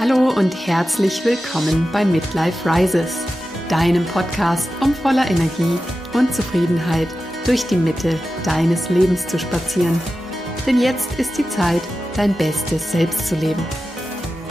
Hallo und herzlich willkommen bei Midlife Rises, deinem Podcast, um voller Energie und Zufriedenheit durch die Mitte deines Lebens zu spazieren. Denn jetzt ist die Zeit, dein bestes Selbst zu leben.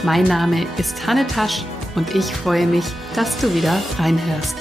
Mein Name ist Hanne Tasch und ich freue mich, dass du wieder reinhörst.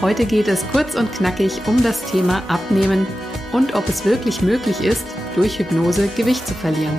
Heute geht es kurz und knackig um das Thema Abnehmen und ob es wirklich möglich ist, durch Hypnose Gewicht zu verlieren.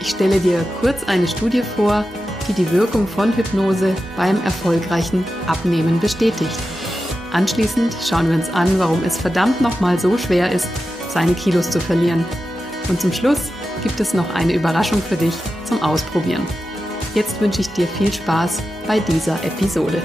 Ich stelle dir kurz eine Studie vor, die die Wirkung von Hypnose beim erfolgreichen Abnehmen bestätigt. Anschließend schauen wir uns an, warum es verdammt nochmal so schwer ist, seine Kilos zu verlieren. Und zum Schluss gibt es noch eine Überraschung für dich zum Ausprobieren. Jetzt wünsche ich dir viel Spaß bei dieser Episode.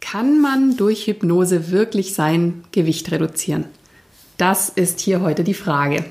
Kann man durch Hypnose wirklich sein Gewicht reduzieren? Das ist hier heute die Frage.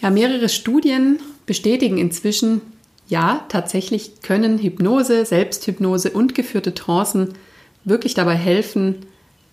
Ja, mehrere Studien bestätigen inzwischen, ja, tatsächlich können Hypnose, Selbsthypnose und geführte Trancen wirklich dabei helfen,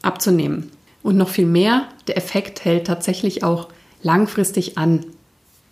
abzunehmen. Und noch viel mehr, der Effekt hält tatsächlich auch langfristig an.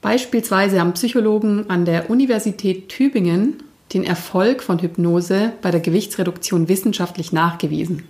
Beispielsweise haben Psychologen an der Universität Tübingen den Erfolg von Hypnose bei der Gewichtsreduktion wissenschaftlich nachgewiesen.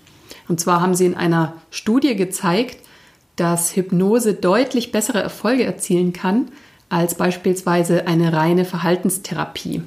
Und zwar haben sie in einer Studie gezeigt, dass Hypnose deutlich bessere Erfolge erzielen kann als beispielsweise eine reine Verhaltenstherapie.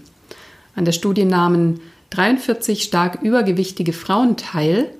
An der Studie nahmen 43 stark übergewichtige Frauen teil,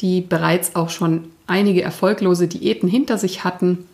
die bereits auch schon einige erfolglose Diäten hinter sich hatten.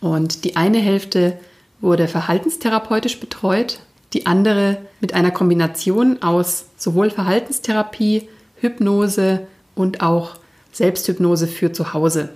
Und die eine Hälfte wurde verhaltenstherapeutisch betreut, die andere mit einer Kombination aus sowohl Verhaltenstherapie, Hypnose und auch Selbsthypnose für zu Hause.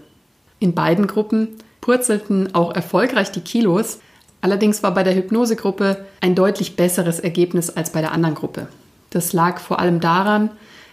In beiden Gruppen purzelten auch erfolgreich die Kilos. Allerdings war bei der Hypnosegruppe ein deutlich besseres Ergebnis als bei der anderen Gruppe. Das lag vor allem daran,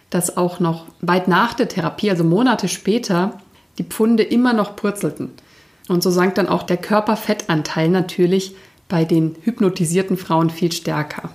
dass auch noch weit nach der Therapie, also Monate später, die Pfunde immer noch purzelten. Und so sank dann auch der Körperfettanteil natürlich bei den hypnotisierten Frauen viel stärker.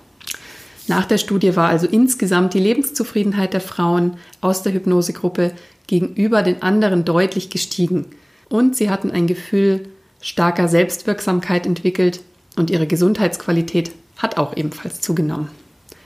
Nach der Studie war also insgesamt die Lebenszufriedenheit der Frauen aus der Hypnosegruppe gegenüber den anderen deutlich gestiegen und sie hatten ein Gefühl starker Selbstwirksamkeit entwickelt und ihre Gesundheitsqualität hat auch ebenfalls zugenommen.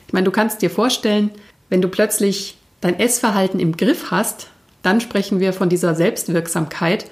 Ich meine, du kannst dir vorstellen, wenn du plötzlich dein Essverhalten im Griff hast, dann sprechen wir von dieser Selbstwirksamkeit,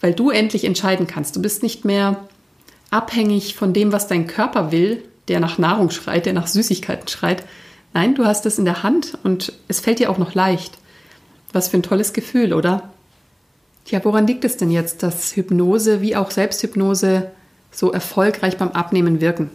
weil du endlich entscheiden kannst. Du bist nicht mehr abhängig von dem, was dein Körper will, der nach Nahrung schreit, der nach Süßigkeiten schreit. Nein, du hast es in der Hand und es fällt dir auch noch leicht. Was für ein tolles Gefühl, oder? Ja, woran liegt es denn jetzt, dass Hypnose wie auch Selbsthypnose so erfolgreich beim Abnehmen wirken?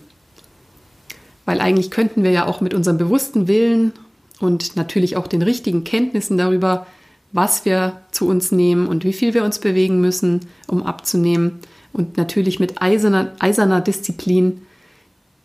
Weil eigentlich könnten wir ja auch mit unserem bewussten Willen und natürlich auch den richtigen Kenntnissen darüber, was wir zu uns nehmen und wie viel wir uns bewegen müssen, um abzunehmen und natürlich mit eiserner, eiserner Disziplin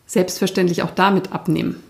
selbstverständlich auch damit abnehmen.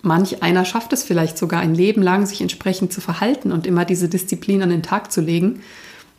Manch einer schafft es vielleicht sogar ein Leben lang, sich entsprechend zu verhalten und immer diese Disziplin an den Tag zu legen.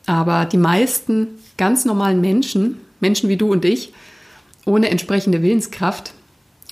Aber die meisten ganz normalen Menschen, Menschen wie du und ich, ohne entsprechende Willenskraft,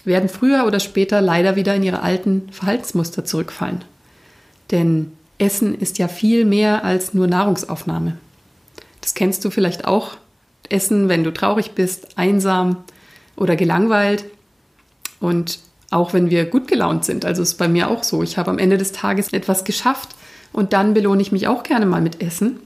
werden früher oder später leider wieder in ihre alten Verhaltensmuster zurückfallen. Denn Essen ist ja viel mehr als nur Nahrungsaufnahme. Das kennst du vielleicht auch. Essen, wenn du traurig bist, einsam oder gelangweilt. Und auch wenn wir gut gelaunt sind. Also ist bei mir auch so. Ich habe am Ende des Tages etwas geschafft und dann belohne ich mich auch gerne mal mit Essen.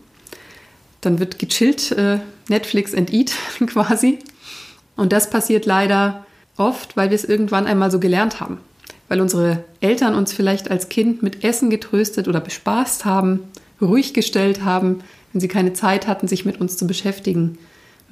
Dann wird gechillt, äh, Netflix and Eat quasi. Und das passiert leider oft, weil wir es irgendwann einmal so gelernt haben. Weil unsere Eltern uns vielleicht als Kind mit Essen getröstet oder bespaßt haben, ruhig gestellt haben, wenn sie keine Zeit hatten, sich mit uns zu beschäftigen.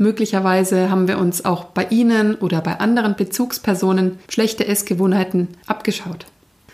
Möglicherweise haben wir uns auch bei ihnen oder bei anderen Bezugspersonen schlechte Essgewohnheiten abgeschaut.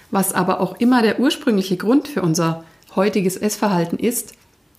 Was aber auch immer der ursprüngliche Grund für unser heutiges Essverhalten ist,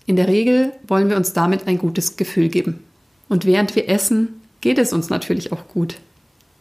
in der Regel wollen wir uns damit ein gutes Gefühl geben. Und während wir essen, geht es uns natürlich auch gut.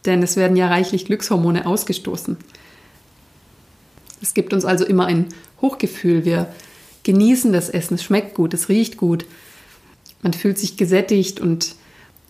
Denn es werden ja reichlich Glückshormone ausgestoßen. Es gibt uns also immer ein Hochgefühl. Wir genießen das Essen, es schmeckt gut, es riecht gut. Man fühlt sich gesättigt und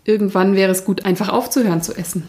irgendwann wäre es gut, einfach aufzuhören zu essen.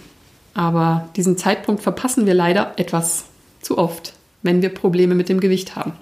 Aber diesen Zeitpunkt verpassen wir leider etwas zu oft, wenn wir Probleme mit dem Gewicht haben.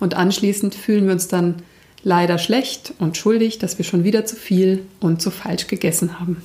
Und anschließend fühlen wir uns dann leider schlecht und schuldig, dass wir schon wieder zu viel und zu falsch gegessen haben.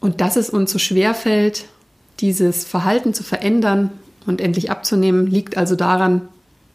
Und dass es uns so schwer fällt, dieses Verhalten zu verändern und endlich abzunehmen, liegt also daran,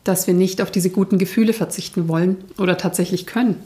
dass wir nicht auf diese guten Gefühle verzichten wollen oder tatsächlich können.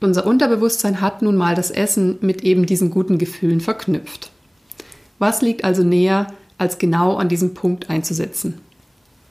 Unser Unterbewusstsein hat nun mal das Essen mit eben diesen guten Gefühlen verknüpft. Was liegt also näher, als genau an diesem Punkt einzusetzen?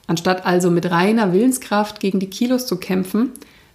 Anstatt also mit reiner Willenskraft gegen die Kilos zu kämpfen,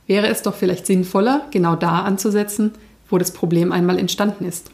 wäre es doch vielleicht sinnvoller, genau da anzusetzen, wo das Problem einmal entstanden ist.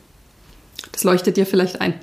Das leuchtet dir vielleicht ein.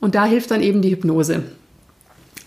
Und da hilft dann eben die Hypnose.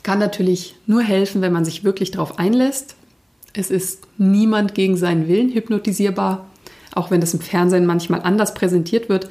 Kann natürlich nur helfen, wenn man sich wirklich darauf einlässt. Es ist niemand gegen seinen Willen hypnotisierbar, auch wenn das im Fernsehen manchmal anders präsentiert wird.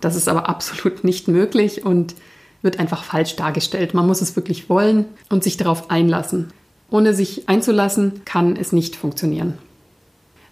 Das ist aber absolut nicht möglich und wird einfach falsch dargestellt. Man muss es wirklich wollen und sich darauf einlassen. Ohne sich einzulassen, kann es nicht funktionieren.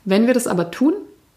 Wenn wir das aber tun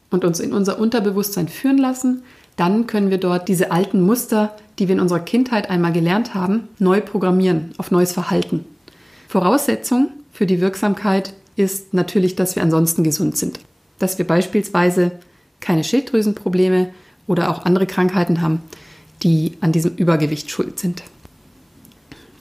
und uns in unser Unterbewusstsein führen lassen, dann können wir dort diese alten Muster, die wir in unserer Kindheit einmal gelernt haben, neu programmieren auf neues Verhalten. Voraussetzung für die Wirksamkeit ist natürlich, dass wir ansonsten gesund sind. Dass wir beispielsweise keine Schilddrüsenprobleme oder auch andere Krankheiten haben, die an diesem Übergewicht schuld sind.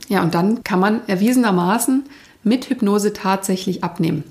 Ja, und dann kann man erwiesenermaßen mit Hypnose tatsächlich abnehmen.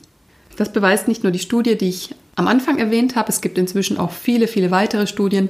Das beweist nicht nur die Studie, die ich am Anfang erwähnt habe. Es gibt inzwischen auch viele, viele weitere Studien.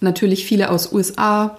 Natürlich viele aus USA,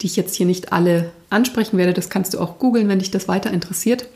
die ich jetzt hier nicht alle ansprechen werde. Das kannst du auch googeln, wenn dich das weiter interessiert.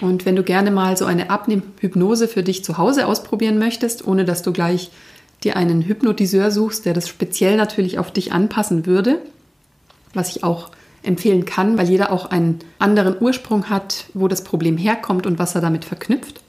Und wenn du gerne mal so eine Abnehmhypnose für dich zu Hause ausprobieren möchtest, ohne dass du gleich dir einen Hypnotiseur suchst, der das speziell natürlich auf dich anpassen würde, was ich auch empfehlen kann, weil jeder auch einen anderen Ursprung hat, wo das Problem herkommt und was er damit verknüpft.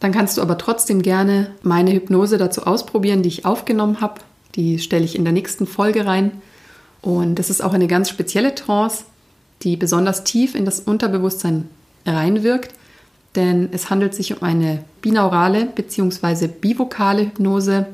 Dann kannst du aber trotzdem gerne meine Hypnose dazu ausprobieren, die ich aufgenommen habe. Die stelle ich in der nächsten Folge rein. Und das ist auch eine ganz spezielle Trance, die besonders tief in das Unterbewusstsein reinwirkt, denn es handelt sich um eine binaurale bzw. bivokale Hypnose.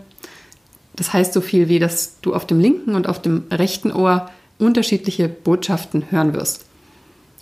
Das heißt so viel wie, dass du auf dem linken und auf dem rechten Ohr unterschiedliche Botschaften hören wirst.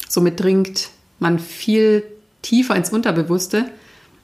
Somit dringt man viel tiefer ins Unterbewusste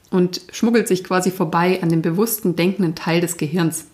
und schmuggelt sich quasi vorbei an dem bewussten denkenden Teil des Gehirns.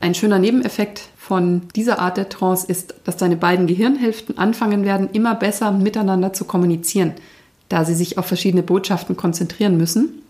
Ein schöner Nebeneffekt von dieser Art der Trance ist, dass deine beiden Gehirnhälften anfangen werden, immer besser miteinander zu kommunizieren, da sie sich auf verschiedene Botschaften konzentrieren müssen.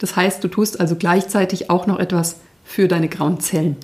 Das heißt, du tust also gleichzeitig auch noch etwas für deine grauen Zellen.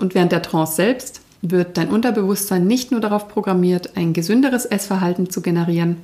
Und während der Trance selbst wird dein Unterbewusstsein nicht nur darauf programmiert, ein gesünderes Essverhalten zu generieren,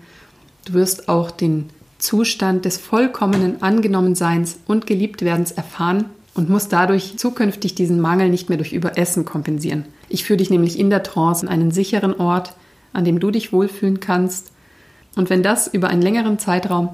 du wirst auch den Zustand des vollkommenen Angenommenseins und Geliebtwerdens erfahren und muss dadurch zukünftig diesen Mangel nicht mehr durch Überessen kompensieren. Ich führe dich nämlich in der Trance an einen sicheren Ort, an dem du dich wohlfühlen kannst. Und wenn das über einen längeren Zeitraum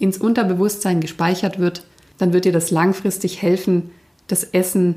ins Unterbewusstsein gespeichert wird, dann wird dir das langfristig helfen, das Essen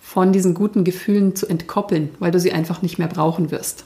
von diesen guten Gefühlen zu entkoppeln, weil du sie einfach nicht mehr brauchen wirst.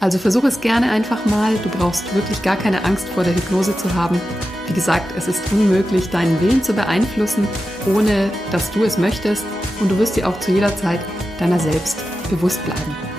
Also versuche es gerne einfach mal. Du brauchst wirklich gar keine Angst vor der Hypnose zu haben. Wie gesagt, es ist unmöglich, deinen Willen zu beeinflussen, ohne dass du es möchtest. Und du wirst dir auch zu jeder Zeit deiner selbst bewusst bleiben.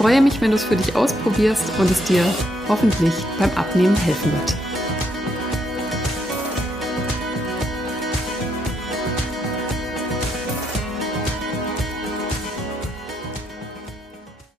Freue mich, wenn du es für dich ausprobierst und es dir hoffentlich beim Abnehmen helfen wird.